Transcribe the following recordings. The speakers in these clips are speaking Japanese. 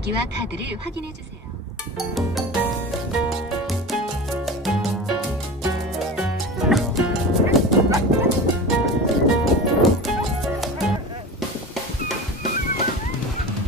전화기와 카드를 확인해 주세요.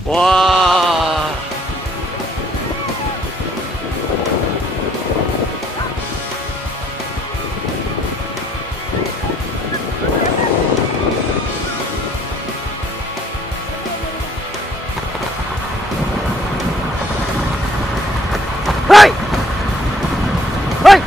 와.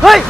はい。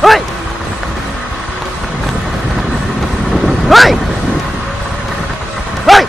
はい。はい。はい。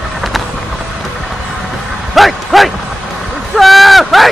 はい。はい。さあはい。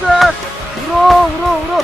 さあうろうろうろ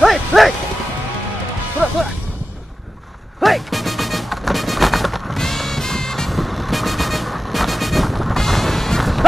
はいはい。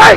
はい。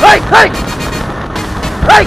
はいはい。はい。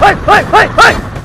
はいはいはいはい。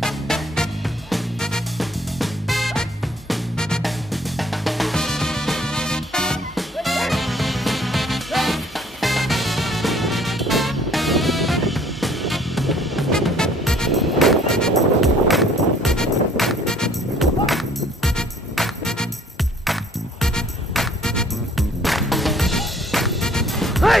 Hey!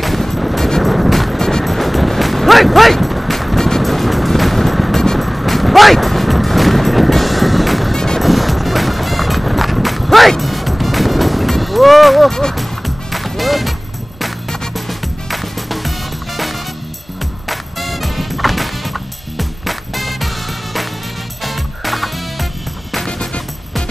Hey! Hey!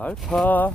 알파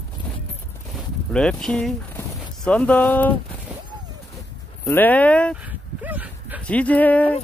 레피 썬더 렛 지제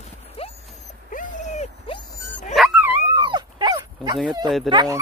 고생했다 얘들아 응.